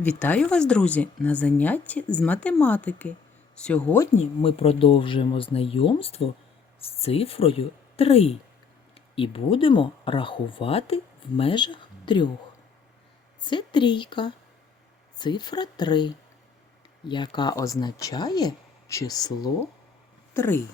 Вітаю вас, друзі, на занятті з математики. Сьогодні ми продовжуємо знайомство з цифрою 3 і будемо рахувати в межах трьох. Це трійка, цифра 3, яка означає число 3,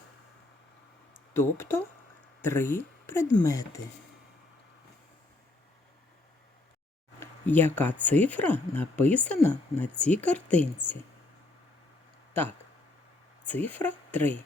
тобто три предмети. Яка цифра написана на цій картинці? Так, цифра 3.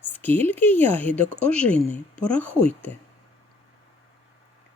Скільки ягідок ожини? Порахуйте.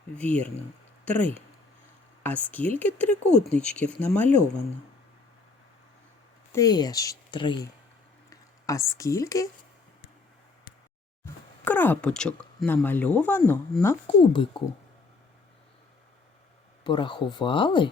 Вірно, 3. А скільки трикутничків намальовано? Теж 3. А скільки крапочок намальовано на кубику? Порахували?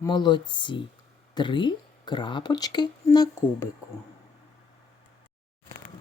Молодці. Три крапочки на кубику.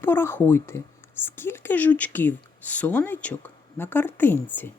Порахуйте, скільки жучків сонечок на картинці.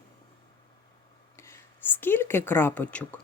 Скільки крапочок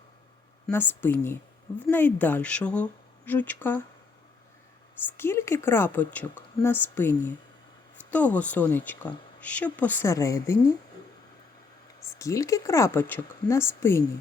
на спині в найдальшого жучка? Скільки крапочок на спині в того сонечка, що посередині? Скільки крапочок на спині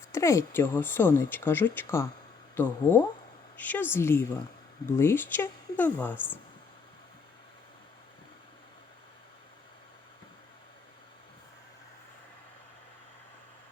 в третього сонечка жучка, того, що зліва, ближче до вас.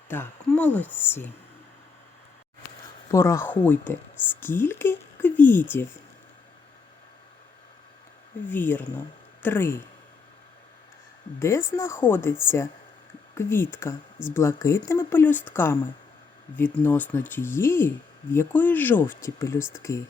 Так, молодці. Порахуйте, скільки квітів. Вірно, три. Де знаходиться квітка з блакитними пелюстками відносно тієї, в якої жовті пелюстки.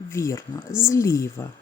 Вірно, зліва.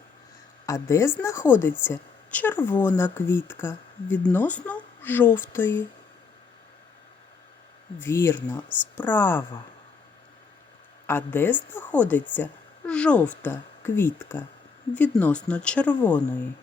А де знаходиться червона квітка відносно жовтої? Вірно, справа. А де знаходиться жовта квітка відносно червоної?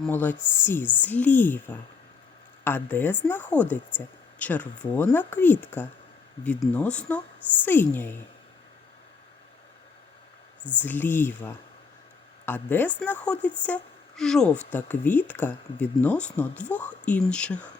Молодці зліва. А де знаходиться червона квітка відносно синьої? Зліва. А де знаходиться жовта квітка відносно двох інших?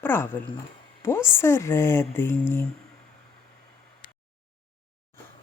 Правильно, посередині.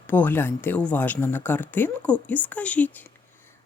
Погляньте уважно на картинку і скажіть.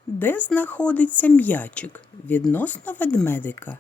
Де знаходиться м'ячик відносно ведмедика?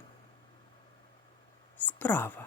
Справа.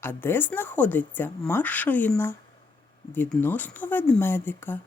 А де знаходиться машина відносно ведмедика?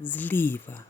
Зліва.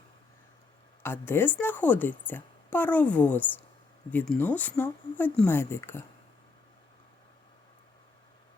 А де знаходиться паровоз відносно ведмедика?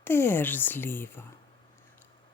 Теж зліва.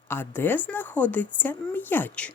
А де знаходиться м'яч?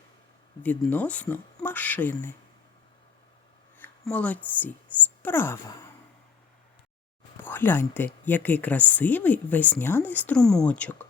Відносно машини. Молодці, справа. Погляньте, який красивий весняний струмочок.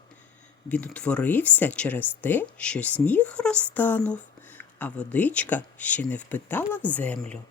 Він утворився через те, що сніг розтанув, а водичка ще не впитала в землю.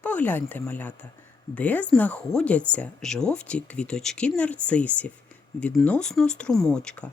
Погляньте, малята, де знаходяться жовті квіточки нарцисів відносно струмочка.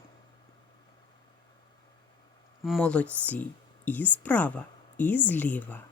Молодці і справа, і зліва.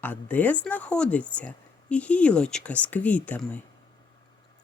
А де знаходиться гілочка з квітами?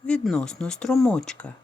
Відносно струмочка?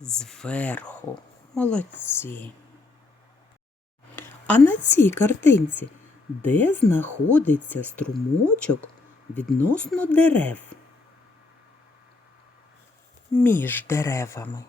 Зверху. Молодці. А на цій картинці де знаходиться струмочок відносно дерев? Між деревами.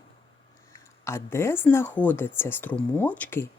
А де знаходяться струмочки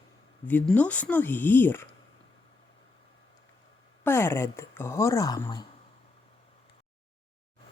відносно гір? Перед горами.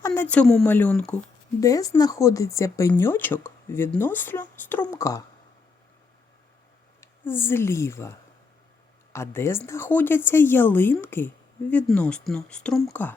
А на цьому малюнку де знаходиться пеньочок відносно струмка? Зліва. А де знаходяться ялинки відносно струмка?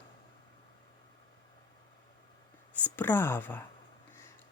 Справа.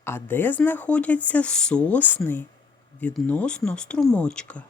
А де знаходяться сосни відносно струмочка?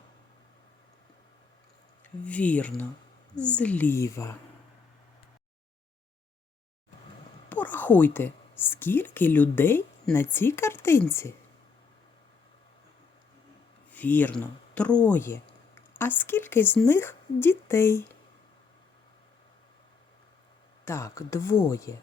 Вірно, зліва. Порахуйте, скільки людей на цій картинці. Вірно, троє. А скільки з них дітей? Так, двоє.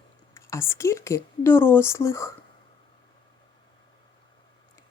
А скільки дорослих?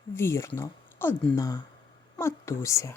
Вірно, одна матуся.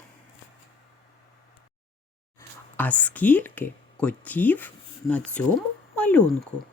А скільки котів на цьому малюнку?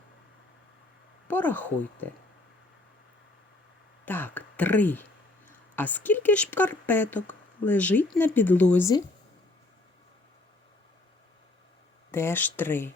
Порахуйте. Так, три. А скільки шкарпеток лежить на підлозі? Теж три.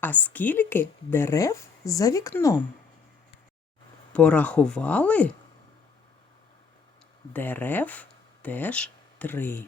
А скільки дерев за вікном? Порахували? Дерев теж три.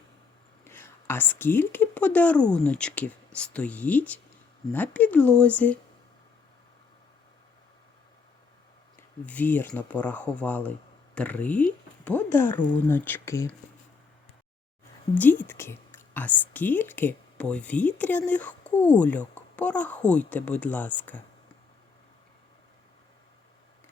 А скільки подаруночків стоїть на підлозі? Вірно порахували три подаруночки. Дітки, а скільки повітряних кульок? Порахуйте, будь ласка.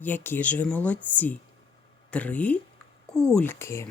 Які ж ви молодці? Три кульки.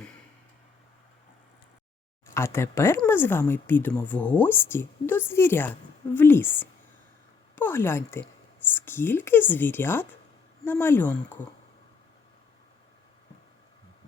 А тепер ми з вами підемо в гості до звірят в ліс. Погляньте, скільки звірят на малюнку.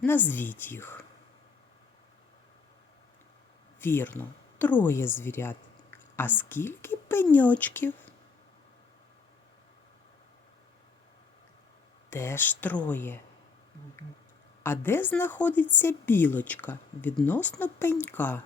Назвіть їх. Вірно, троє звірят. А скільки пеньочків? Теж троє. А де знаходиться білочка відносно пенька?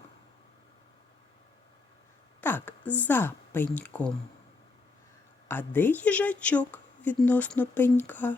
Так, за пеньком. А де їжачок відносно пенька?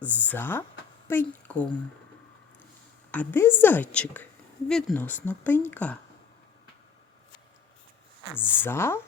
За пеньком. А де зайчик відносно пенька? За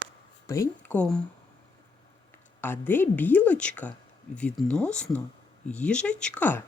пеньком. А де білочка відносно їжачка?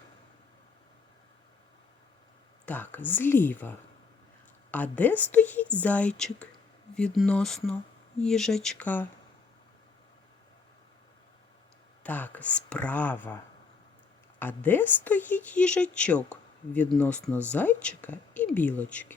Так, зліва. А де стоїть зайчик відносно їжачка? Так, справа. А де стоїть їжачок відносно зайчика і білочки?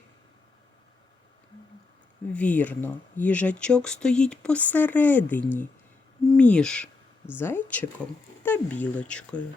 Вірно, їжачок стоїть посередині між зайчиком та білочкою.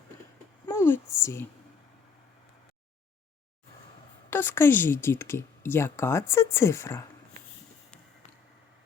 Молодці. То скажіть, дітки, яка це цифра?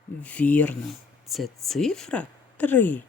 Вірно, це цифра три.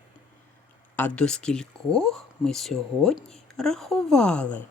А до скількох ми сьогодні рахували?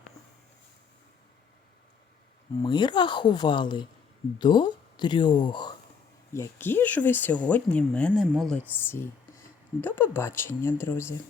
Ми рахували до трьох. Які ж ви сьогодні в мене молодці. До побачення, друзі!